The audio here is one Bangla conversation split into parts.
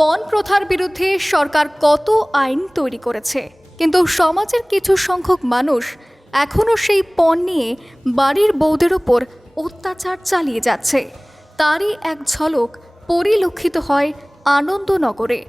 পণ প্রথার বিরুদ্ধে সরকার কত আইন তৈরি করেছে? কিন্তু সমাজের কিছু সংখ্যক মানুষ এখনও সেই পণ নিয়ে বাড়ির বৌদের ওপর অত্যাচার চালিয়ে যাচ্ছে। তারই এক ঝলক পরিলক্ষিত হয় আনন্দনগরে।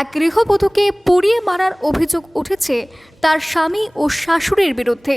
এক গৃহবধূকে পুড়িয়ে মারার অভিযোগ উঠেছে তার স্বামী ও শাশুড়ির বিরুদ্ধে।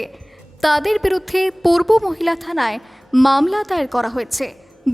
তাদের বিরুদ্ধে পূর্ব মহিলা থানায় মামলা দায়ের করা হয়েছে,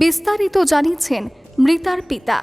বিস্তারিত জানিয়েছেন মৃতার পিতা।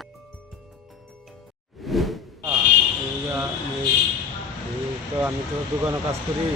তো আমি তো দোকানে কাজ করি।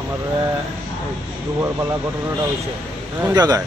আমার দুপুরবেলা ঘটনাটা হয়েছে কোন জায়গায়?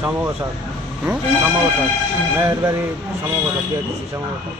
শ্যামাবসাদ হুম? শ্যামাবসাদ মেয়ের বাড়ি শ্যামাবসাদ দিয়ে দিছি শ্যামাবসাদ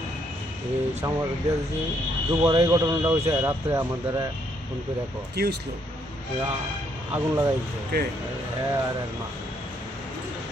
এই শ্যামাবসাদ দিয়ে দিছি। দুপুরে এই ঘটনাটা হয়েছে রাত্রে আমার দ্বারা ফোন করে রাখো কি হয়েছিল আগুন লাগাই? হ্যাঁ আর এর মা।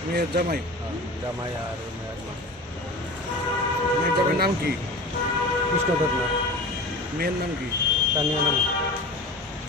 মেয়ের জামাই? হ্যাঁ, জামাই আর মেয়ের মা। মেয়ের জামাইয়ের নাম কি? না মেয়ের নাম কি? তানিয়া নাম।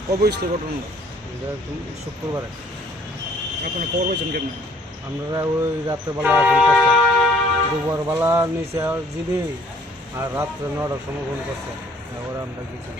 কবে হয়েছিল ঘটনা শুক্রবারে। আপনার খবর পেয়েছেন কেমন? আমরা ওই রাত্রেবেলা দুপুরবেলা নিচে জিডি আর রাত্রে নটার সময় ফোন করছে। এবার আমরা কিছু।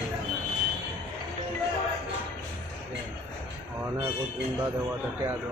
অনেক দিন বাদে দেবো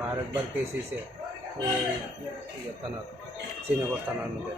আরেকবার কেস হয়েছে। এই ইয়ে থানার। শ্রীনগর থানার মধ্যে।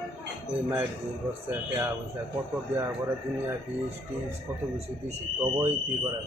এই মায়ের দিন করছে টেয়া বলছে কত দেওয়া করে দুনিয়া ফিস টিস কত কিছু দিছি তবেই কী করে?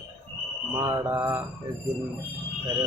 মারা একদিন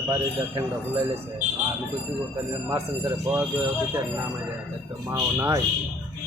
বাড়িটা ঠেংটা ফুলাই লেছে। আমি তো কী করতেন মারছেন করে খাওয়া দেওয়া দিতেন না মাইরে তো মাও নাই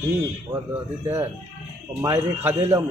হি খাওয়া দেওয়া দিতেন? ও মায়েরে খাদাইলাম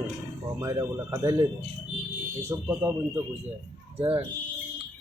ও মায়েরা বলে খাদাইলে এইসব কথা বলতে বুঝে যে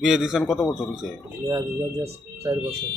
বিয়ে দিয়েছেন কত বছর হয়েছে বিয়া দিয়ে যে চার বছর।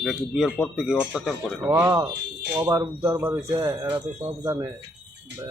এটা কি বিয়ের পর থেকে অত্যাচার করে নাকি? কবার দরবার হয়েছে এরা তো সব জানে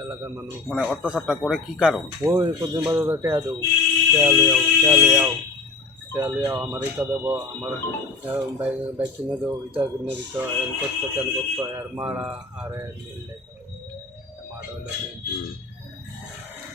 এলাকার মানুষ। মানে অত্যাচারটা করে কি কারণ? ওই কদিন বাদে তো টেয়া দেবো। টেয়া লই আও টেয়া লই আও টেয়া লই আও আমার ইটা দেবো আমার বাইক কিনে দেবো ইটা কিনে দিত এন করতো তেন করতো আর মারা আর মিললে মারা হইল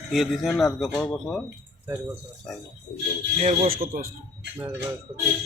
বিয়ে দিয়েছেন আর কত বছর? চার বছর। চার বছর। মেয়ের বয়স কত আছে? মেয়ের বয়স পঁচিশ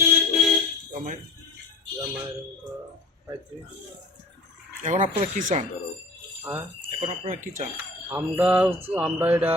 জামাই? জামাইয়ের তো পঁয়ত্রিশ এখন আপনারা কি চান? হ্যাঁ? এখন আপনারা কি চান? আমরা আমরা এটা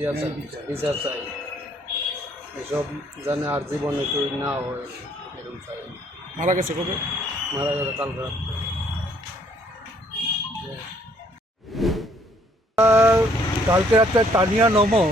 ইয়া চাই বিচার চাই। এসব জানে আর জীবনে কেউ না হয় এরকম চাই। মারা গেছে কবে? মারা কালকে রাত্রে কালকে একটা তানিয়া নমো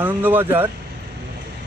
আনন্দবাজার।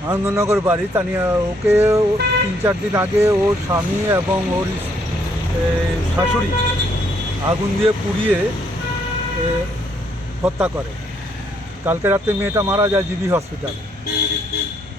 আনন্দনগর বাড়ি। তানিয়া, ওকে তিন চার দিন আগে ওর স্বামী এবং ওর শাশুড়ি আগুন দিয়ে পুড়িয়ে হত্যা করে। কালকে রাতে মেয়েটা মারা যায় জিবি হসপিটালে।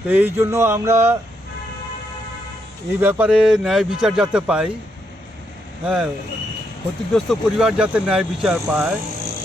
তো এই জন্য আমরা এই ব্যাপারে ন্যায় বিচার যাতে পাই হ্যাঁ ক্ষতিগ্রস্ত পরিবার যাতে ন্যায় বিচার পায়,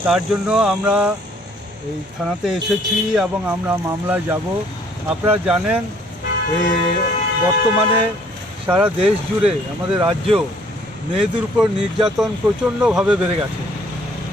তার জন্য আমরা এই থানাতে এসেছি এবং আমরা মামলায় যাব। আপনারা জানেন এই বর্তমানে সারা দেশ জুড়ে আমাদের রাজ্য মেয়েদের উপর নির্যাতন প্রচণ্ডভাবে বেড়ে গেছে।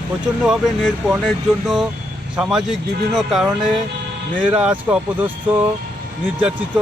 প্রচণ্ডভাবে নির্পণের জন্য সামাজিক বিভিন্ন কারণে মেয়েরা আজকে অপদস্থ, নির্যাতিত,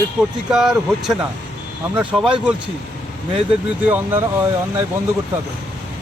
এর প্রতিকার হচ্ছে না। আমরা সবাই বলছি, মেয়েদের বিরুদ্ধে অন্যায় বন্ধ করতে হবে।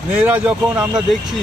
মেয়েরা যখন আমরা দেখছি,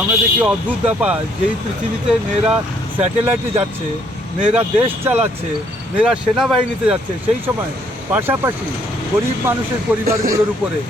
আমরা দেখি অদ্ভুত ব্যাপার, যেই পৃথিবীতে মেয়েরা স্যাটেলাইটে যাচ্ছে মেয়েরা দেশ চালাচ্ছে, মেয়েরা সেনাবাহিনীতে যাচ্ছে, সেই সময় পাশাপাশি গরিব মানুষের পরিবারগুলোর উপরে,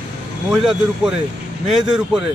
মহিলাদের উপরে, মেয়েদের উপরে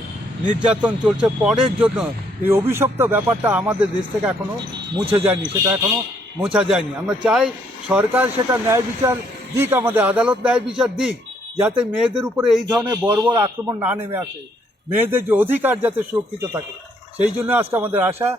নির্যাতন চলছে পরের জন্য। এই অভিশপ্ত ব্যাপারটা আমাদের দেশ থেকে এখনও মুছে যায়নি, সেটা এখনও মোছা যায়নি। আমরা চাই সরকার সেটা ন্যায় বিচার দিক, আমাদের আদালত ন্যায় বিচার দিক, যাতে মেয়েদের উপরে এই ধরনের বর্বর আক্রমণ না নেমে আসে। মেয়েদের যে অধিকার যাতে সুরক্ষিত থাকে, সেই জন্য আজকে আমাদের আশা,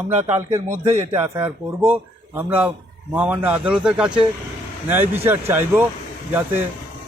আমরা কালকের মধ্যেই এটা এফআইআর করব। আমরা মহামান্য আদালতের কাছে ন্যায় বিচার চাইব যাতে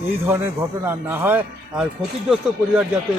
এই ধরনের ঘটনা না হয় আর ক্ষতিগ্রস্ত পরিবার যাতে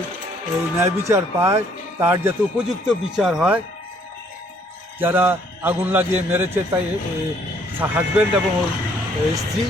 এই ন্যায় বিচার পায়, তার যাতে উপযুক্ত বিচার হয়। যারা আগুন লাগিয়ে মেরেছে তাই হাজব্যান্ড এবং ওর স্ত্রী,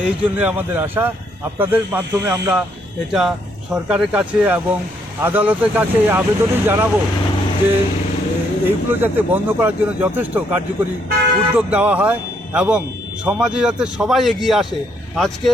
এই জন্য আমাদের আশা। আপনাদের মাধ্যমে আমরা এটা সরকারের কাছে এবং আদালতের কাছে এই আবেদনই জানাব যে এইগুলো যাতে বন্ধ করার জন্য যথেষ্ট কার্যকরী উদ্যোগ দেওয়া হয় এবং সমাজে যাতে সবাই এগিয়ে আসে। আজকে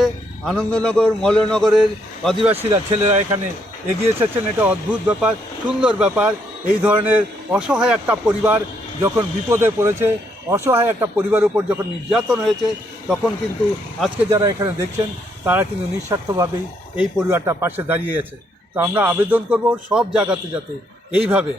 আনন্দনগর মলয়নগরের আদিবাসীরা ছেলেরা এখানে এগিয়ে এসেছেন। এটা অদ্ভুত ব্যাপার, সুন্দর ব্যাপার। এই ধরনের অসহায় একটা পরিবার যখন বিপদে পড়েছে, অসহায় একটা পরিবারের উপর যখন নির্যাতন হয়েছে, তখন কিন্তু আজকে যারা এখানে দেখছেন, তারা কিন্তু নিঃস্বার্থভাবেই এই পরিবারটা পাশে দাঁড়িয়ে আছে। তো আমরা আবেদন করব সব জায়গাতে যাতে এইভাবে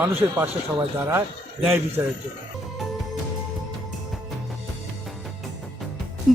মানুষের পাশে সবাই দাঁড়ায় ন্যায় বিচারের জন্য।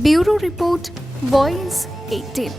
Bureau report voice eighteen.